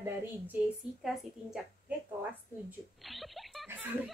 dari Jessica Sitinjak. Oke, kelas 7 Sorry.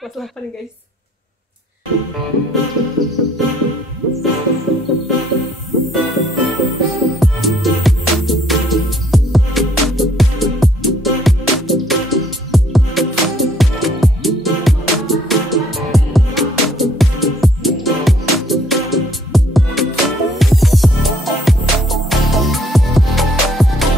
Kelas 8 guys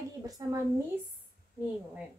lagi bersama Miss Milen.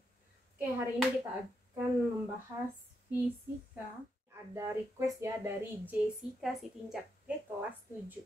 Oke, hari ini kita akan membahas fisika. Ada request ya dari Jessica Sitinjak. Oke, kelas 7.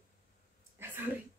Sorry.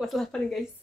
kelas 8 guys.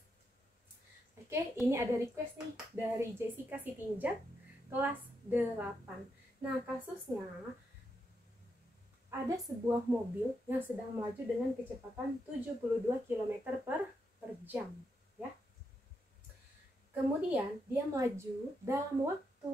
Oke, ini ada request nih dari Jessica Sitinjak kelas 8. Nah, kasusnya ada sebuah mobil yang sedang melaju dengan kecepatan 72 km per, per jam. Kemudian dia melaju dalam waktu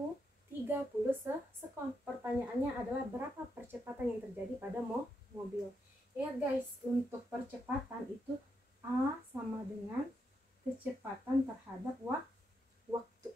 30 se sekon. Pertanyaannya adalah berapa percepatan yang terjadi pada mo mobil. Ya guys, untuk percepatan itu A sama dengan kecepatan terhadap wa waktu.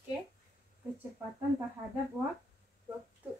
Oke, kecepatan terhadap wa waktu.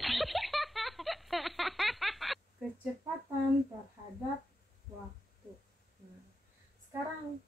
Kecepatan terhadap waktu. Nah, sekarang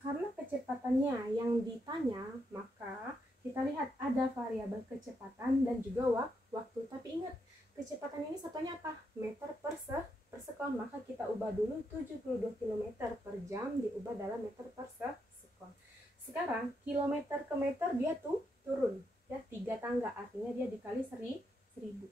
karena kecepatannya yang ditanya, maka kita lihat ada variabel kecepatan dan juga wa waktu. Tapi ingat, kecepatan ini satunya apa? Meter per, se per sekon. Maka kita ubah dulu 72 km per jam diubah dalam meter per se sekon. Sekarang kilometer ke meter dia tuh turun ya tiga tangga artinya dia seri, seribu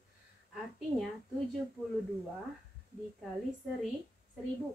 artinya 72 dikali seri, seribu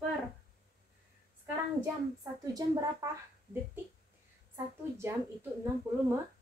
per sekarang jam satu jam berapa detik satu jam itu 60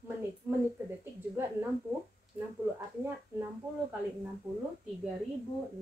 menit menit ke detik juga 60 60 artinya 60 kali 60 3600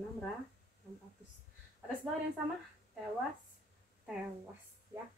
ada sebagian yang sama tewas tewas ya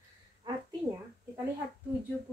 Artinya, kita lihat 72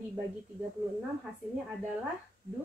dibagi 36 hasilnya adalah 2.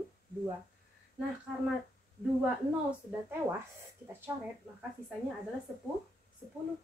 Nah, karena 20 sudah tewas, kita coret, maka sisanya adalah 10. 10.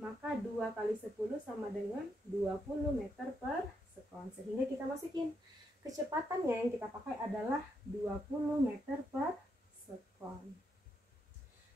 Maka 2 kali 10 sama dengan 20 meter per sekon. Sehingga kita masukin kecepatannya yang kita pakai adalah 20 meter per sekon.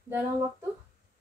Dalam waktu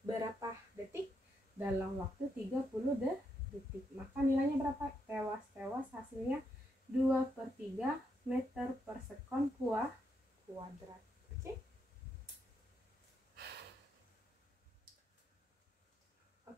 berapa detik? Dalam waktu 30 detik detik maka nilainya berapa tewas-tewas hasilnya 2 per 3 meter per sekon kuah kuadrat oke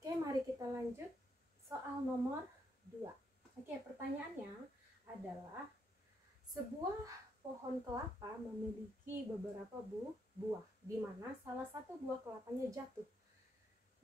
oke mari kita lanjut soal nomor 2 oke pertanyaannya adalah sebuah pohon kelapa memiliki beberapa bu buah di mana salah satu buah kelapanya jatuh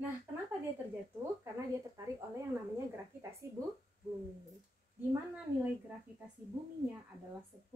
Nah, kenapa dia terjatuh? Karena dia tertarik oleh yang namanya gravitasi bu bumi. Di mana nilai gravitasi buminya adalah 10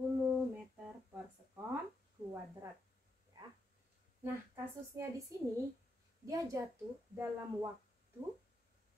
meter per sekon kuadrat. Ya. Nah, kasusnya di sini dia jatuh dalam waktu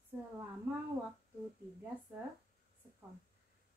selama waktu 3 se sekon.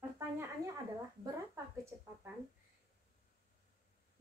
Pertanyaannya adalah berapa kecepatan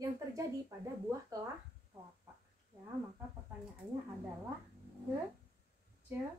yang terjadi pada buah kelapa? Ya, maka pertanyaannya adalah kecepatan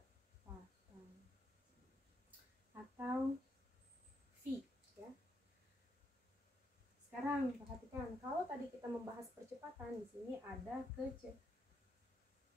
atau V ya. Sekarang perhatikan kalau tadi kita membahas percepatan di sini ada kece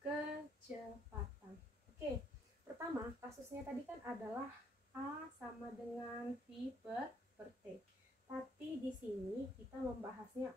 kecepatan. Oke, pertama kasusnya tadi kan adalah A sama dengan V per, per T. Tapi di sini kita membahasnya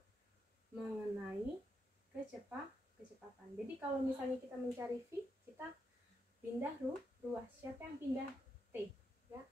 mengenai kecepatan kecepatan. Jadi kalau misalnya kita mencari V, kita pindah ru ruas. Siapa yang pindah T? Ya,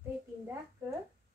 T pindah ke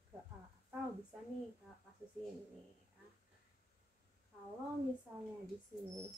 ke A atau bisa nih kasus ini. Ya. Kalau misalnya di sini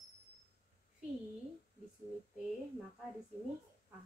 V, di maka di sini A.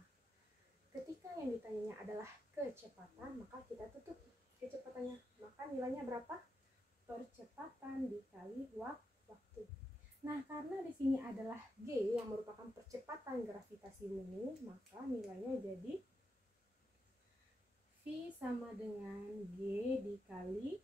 Ketika yang ditanyanya adalah kecepatan, maka kita tutup kecepatannya. Maka nilainya berapa? Percepatan dikali waktu. Nah, karena di sini adalah G yang merupakan percepatan gravitasi bumi, maka nilainya jadi V sama dengan G dikali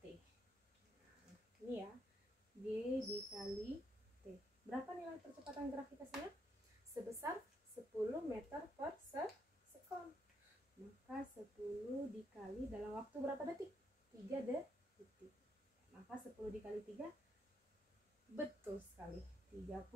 T. Nah, ini ya, G dikali T. Berapa nilai percepatan gravitasinya? Sebesar 10 meter per sekon. Maka 10 dikali dalam waktu berapa detik? 3 detik. Maka 10 dikali 3 betul sekali 30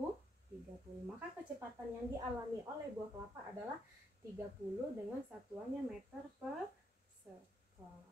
30. Maka kecepatan yang dialami oleh buah kelapa adalah 30 dengan satuannya meter per sekon.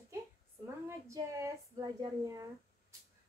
Oke, semangat Jess belajarnya.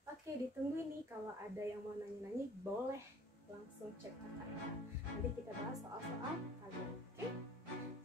Oke, ditunggu nih kalau ada yang mau nanya-nanya boleh langsung cek kakaknya nanti kita bahas soal-soal kalian oke? Okay?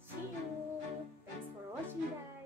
see you. Thanks for watching guys.